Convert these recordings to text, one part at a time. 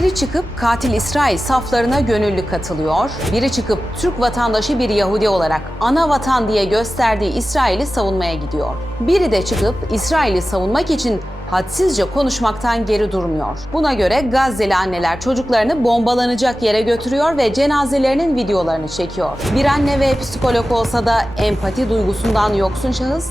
Biri çıkıp katil İsrail saflarına gönüllü katılıyor, biri çıkıp Türk vatandaşı bir Yahudi olarak ana vatan diye gösterdiği İsrail'i savunmaya gidiyor. Biri de çıkıp İsrail'i savunmak için hadsizce konuşmaktan geri durmuyor. Buna göre Gazze'li anneler çocuklarını bombalanacak yere götürüyor ve cenazelerinin videolarını çekiyor. Bir anne ve psikolog olsa da empati duygusundan yoksun şahıs,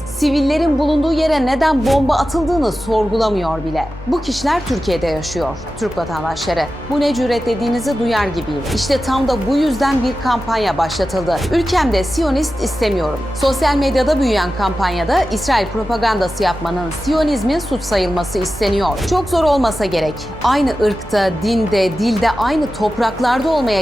sivillerin bulunduğu yere neden bomba atıldığını sorgulamıyor bile. Bu kişiler Türkiye'de yaşıyor. Türk vatandaşları. Bu ne cüret dediğinizi duyar gibiyim. İşte tam da bu yüzden bir kampanya başlatıldı. Ülkemde Siyonist istemiyorum. Sosyal medyada büyüyen kampanyada İsrail propagandası yapmanın, Siyonizmin suç sayılması isteniyor. Çok zor olmasa gerek. Aynı ırkta, dinde, dilde, aynı topraklarda olmaya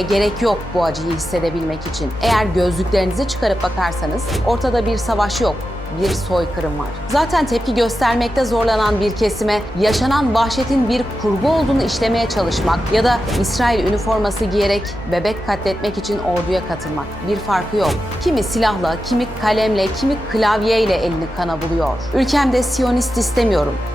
gerek yok bu acıyı hissedebilmek için. Eğer gözlüklerinizi çıkarıp bakarsanız ortada bir savaş yok bir soykırım var. Zaten tepki göstermekte zorlanan bir kesime yaşanan vahşetin bir kurgu olduğunu işlemeye çalışmak ya da İsrail üniforması giyerek bebek katletmek için orduya katılmak bir farkı yok. Kimi silahla, kimi kalemle, kimi klavyeyle elini kana buluyor. Ülkemde Siyonist istemiyorum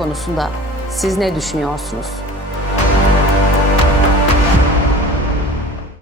konusunda siz ne düşünüyorsunuz?